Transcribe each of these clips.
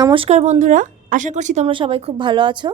নমস্কার বন্ধুরা, আশা করছি তোমরা সবাই খুব ভালো আছো।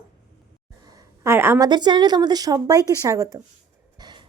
আর আমাদের চ্যানেলে তোমাদের সবাইকে স্বাগত।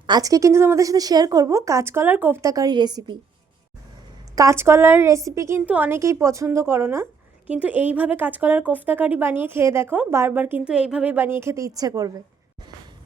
আজকে কিন্তু তোমাদের সাথে শেয়ার করব কাঁচকলার কোপ্তাকারি রেসিপি কাঁচকলার রেসিপি কিন্তু অনেকেই পছন্দ করো না, কিন্তু এইভাবে কাঁচকলার কোফতাকারি বানিয়ে খেয়ে দেখো, বারবার কিন্তু এইভাবেই বানিয়ে খেতে ইচ্ছে করবে।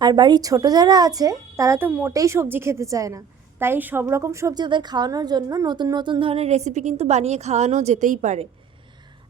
আর বাড়ির ছোট যারা আছে, তারা তো মোটেই সবজি খেতে চায় না। তাই সব রকম সবজি ওদের খাওয়ানোর জন্য নতুন নতুন ধরনের রেসিপি কিন্তু বানিয়ে খাওয়ানো যেতেই পারে।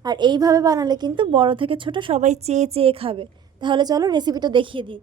আর এইভাবে বানালে কিন্তু বড় থেকে ছোট সবাই চেয়ে চেয়ে খাবে। তাহলে চলো রেসিপিটা দেখিয়ে দিই।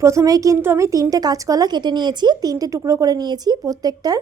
প্রথমেই কিন্তু আমি তিনটে কাঁচকলা কেটে নিয়েছি, তিনটে টুকরো করে নিয়েছি প্রত্যেকটার।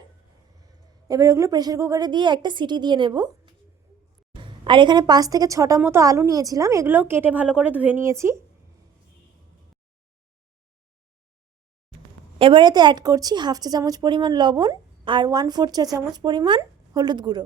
এবার ওগুলো প্রেশার কুকারে দিয়ে একটা সিটি দিয়ে নেব। আর এখানে পাঁচ থেকে ছটা মতো আলু নিয়েছিলাম, এগুলোও কেটে ভালো করে ধুয়ে নিয়েছি। এবার এতে অ্যাড করছি হাফ চা চামচ পরিমাণ লবণ আর ওয়ান ফোর চা চামচ পরিমাণ হলুদ গুঁড়ো।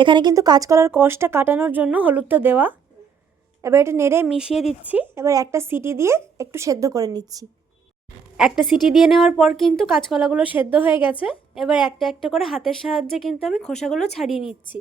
এখানে কিন্তু কাঁচকলার কষটা কাটানোর জন্য হলুদটা দেওয়া। এবার এটা নেড়ে মিশিয়ে দিচ্ছি। এবার একটা সিটি দিয়ে একটু সেদ্ধ করে নিচ্ছি। একটা সিটি দিয়ে নেওয়ার পর কিন্তু কাঁচকলাগুলো সেদ্ধ হয়ে গেছে। এবার একটা একটা করে হাতের সাহায্যে কিন্তু আমি খোসাগুলো ছাড়িয়ে নিচ্ছি।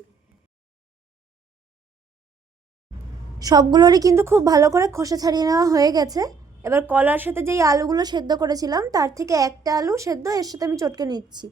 সবগুলোরই কিন্তু খুব ভালো করে খোসা ছাড়িয়ে নেওয়া হয়ে গেছে। এবার কলার সাথে যেই আলুগুলো সেদ্ধ করেছিলাম, তার থেকে একটা আলু সেদ্ধ, এর সাথে আমি চটকে নিচ্ছি।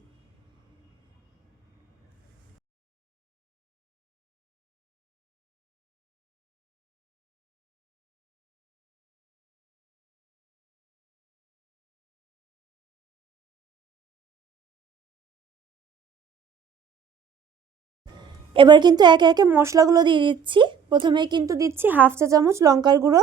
এবার কিন্তু একে একে মশলাগুলো দিয়ে দিচ্ছি। প্রথমে কিন্তু দিচ্ছি হাফ চা চামচ লঙ্কার গুঁড়ো।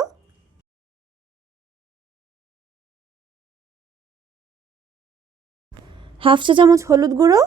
হাফ চা চামচ হলুদ গুঁড়ো।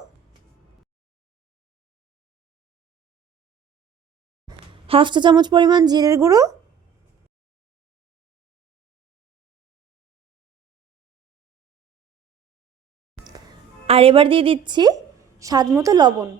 হাফ চা চামচ পরিমাণ জিরের গুঁড়ো। আর এবার দিয়ে দিচ্ছি স্বাদ মতো লবণ।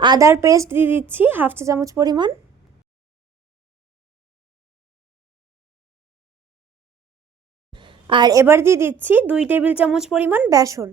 আদার পেস্ট দিয়ে দিচ্ছি, হাফ চা চামচ পরিমাণ। আর এবার দিয়ে দিচ্ছি দুই টেবিল চামচ পরিমাণ বেসন।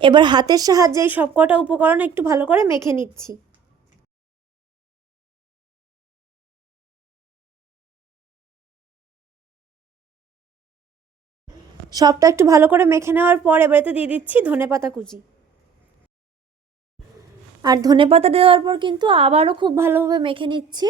এবার হাতের সাহায্যে এই সবকটা উপকরণ একটু ভালো করে মেখে নিচ্ছি। সবটা একটু ভালো করে মেখে নেওয়ার পর এবারেতে দিয়ে দিচ্ছি ধনে পাতা কুচি। আর ধনে পাতা দেওয়ার পর কিন্তু আবারও খুব ভালোভাবে মেখে নিচ্ছি।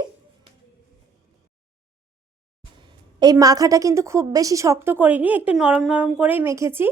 এই মাখাটা কিন্তু খুব বেশি শক্ত করিনি, একটু নরম নরম করেই মেখেছি।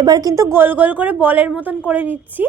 এবার কিন্তু গোল গোল করে বলের মতন করে নিচ্ছি।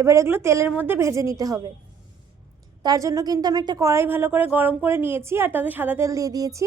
এবার এগুলো তেলের মধ্যে ভেজে নিতে হবে। তার জন্য কিন্তু আমি একটা কড়াই ভালো করে গরম করে নিয়েছি আর তাতে সাদা তেল দিয়ে দিয়েছি।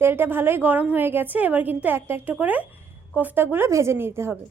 তেলটা ভালোই গরম হয়ে গেছে, এবার কিন্তু একটা একটা করে কোফতাগুলো ভেজে নিতে হবে।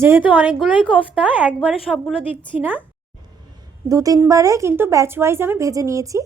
যেহেতু অনেকগুলোই কোফতা, একবারে সবগুলো দিচ্ছি না। দু তিনবারে কিন্তু ব্যাচ ওয়াইজ আমি ভেজে নিয়েছি।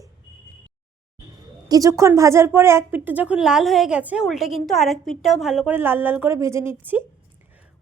কিছুক্ষণ ভাজার পরে এক পিঠটা যখন লাল হয়ে গেছে, উল্টে কিন্তু আর এক পিঠটাও ভালো করে লাল লাল করে ভেজে নিচ্ছি।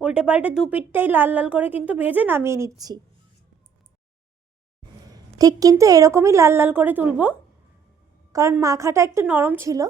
উল্টে পাল্টে দু পিঠটাই লাল লাল করে কিন্তু ভেজে নামিয়ে নিচ্ছি। ঠিক কিন্তু এরকমই লাল লাল করে তুলবো। কারণ মাখাটা একটু নরম ছিল।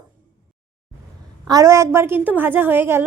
আরও একবার কিন্তু ভাজা হয়ে গেল।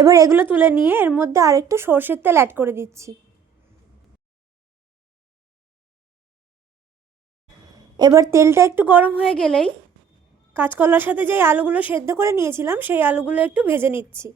এবার এগুলো তুলে নিয়ে এর মধ্যে আরেকটু সর্ষের তেল অ্যাড করে দিচ্ছি। এবার তেলটা একটু গরম হয়ে গেলেই কাঁচকলার সাথে যেই আলুগুলো সেদ্ধ করে নিয়েছিলাম, সেই আলুগুলো একটু ভেজে নিচ্ছি।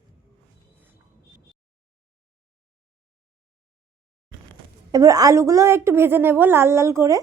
এবার আলুগুলো একটু ভেজে নেব লাল লাল করে।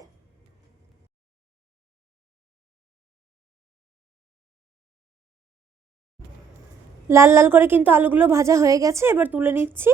লাল লাল করে কিন্তু আলুগুলো ভাজা হয়ে গেছে, এবার তুলে নিচ্ছি।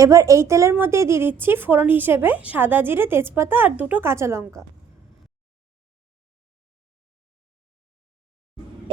এবার এই তেলের মধ্যে দিয়ে দিচ্ছি ফোড়ন হিসেবে সাদা জিরে, তেজপাতা আর দুটো কাঁচা লঙ্কা।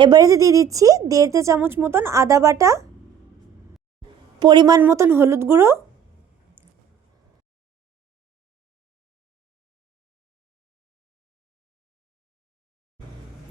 এবারে দিয়ে দিচ্ছি দেড় চা চামচ মতন আদা বাটা, পরিমাণ মতন হলুদ গুঁড়ো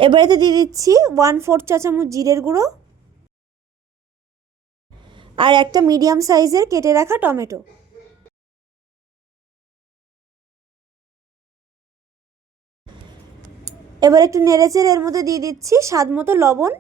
এবারেতে দিয়ে দিচ্ছি ওয়ান ফোর্থ চা চামচ জিরের গুঁড়ো। আর একটা মিডিয়াম সাইজের কেটে রাখা টমেটো। এবার একটু নেড়েচেড়ে এর মধ্যে দিয়ে দিচ্ছি স্বাদ মতো লবণ।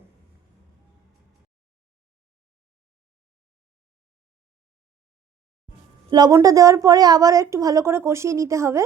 লবণটা দেওয়ার পরে আবারও একটু ভালো করে কষিয়ে নিতে হবে।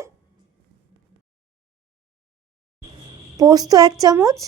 পোস্ত এক চামচ।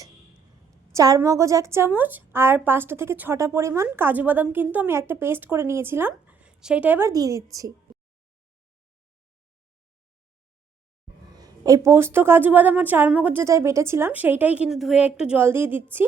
চার মগজ, এক চামচ আর পাঁচটা থেকে ছটা পরিমাণ কাজু বাদাম কিন্তু আমি একটা পেস্ট করে নিয়েছিলাম, সেইটা এবার দিয়ে দিচ্ছি। এই পোস্ত, কাজু বাদাম আর চার মগজ যেটাই বেটেছিলাম, সেইটাই কিন্তু ধুয়ে একটু জল দিয়ে দিচ্ছি।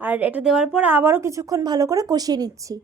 আর এটা দেওয়ার পর আবারও কিছুক্ষণ ভালো করে কষিয়ে নিচ্ছি।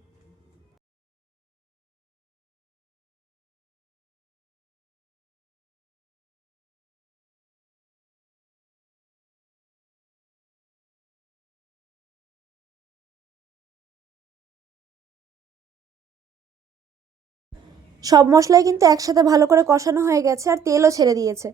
সব মশলাই কিন্তু একসাথে ভালো করে কষানো হয়ে গেছে আর তেলও ছেড়ে দিয়েছে।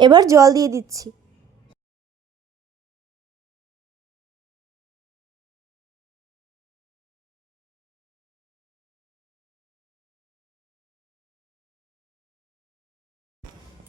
এবার জল দিয়ে দিচ্ছি।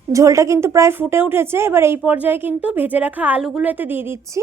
ঝোলটা কিন্তু প্রায় ফুটে উঠেছে। এবার এই পর্যায়ে কিন্তু ভেজে রাখা আলুগুলো এতে দিয়ে দিচ্ছি।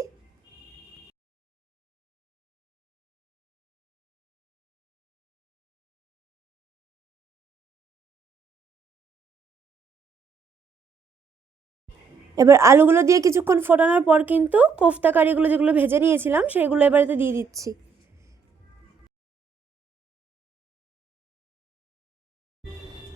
এবার আলুগুলো দিয়ে কিছুক্ষণ ফোটানোর পর কিন্তু কোফতা কারিগুলো যেগুলো ভেজে নিয়েছিলাম, সেগুলো এবারেতে দিয়ে দিচ্ছি।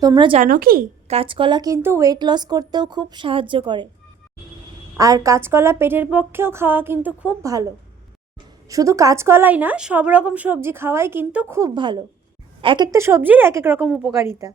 তোমরা জানো কি? কাঁচকলা কিন্তু ওয়েট লস করতেও খুব সাহায্য করে। আর কাঁচকলা পেটের পক্ষেও খাওয়া কিন্তু খুব ভালো। শুধু কাঁচকলাই না, সব রকম সবজি খাওয়াই কিন্তু খুব ভালো। এক একটা সবজির এক এক রকম উপকারিতা।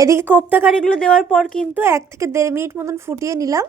এদিকে কোপ্তা কারিগুলো দেওয়ার পর কিন্তু এক থেকে দেড় মিনিট মতন ফুটিয়ে নিলাম।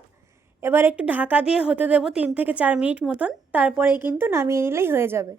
এবার একটু ঢাকা দিয়ে হতে দেবো তিন থেকে চার মিনিট মতন তারপরে কিন্তু নামিয়ে নিলেই হয়ে যাবে।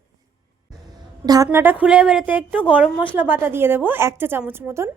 ঢাকনাটা খুলে বেরোতে একটু গরম মশলা বাটা দিয়ে দেবো, এক চা চামচ মতন।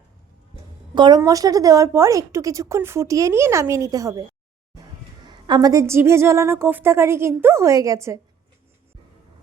গরম মশলাটা দেওয়ার পর একটু কিছুক্ষণ ফুটিয়ে নিয়ে নামিয়ে নিতে হবে। আমাদের জিভে জ্বলানো কোফতা কারি কিন্তু হয়ে গেছে।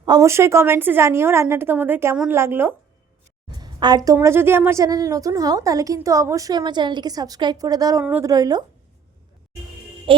অবশ্যই কমেন্টসে জানিও রান্নাটা তোমাদের কেমন লাগল। আর তোমরা যদি আমার চ্যানেলে নতুন হও, তাহলে কিন্তু অবশ্যই আমার চ্যানেলটিকে সাবস্ক্রাইব করে দেওয়ার অনুরোধ রইল।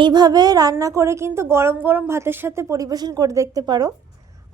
এইভাবে রান্না করে কিন্তু গরম গরম ভাতের সাথে পরিবেশন করে দেখতে পারো।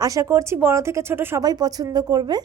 আশা করছি বড় থেকে ছোট সবাই পছন্দ করবে।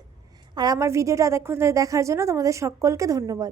আর আমার ভিডিওটা এতক্ষণ ধরে দেখার জন্য তোমাদের সকলকে ধন্যবাদ।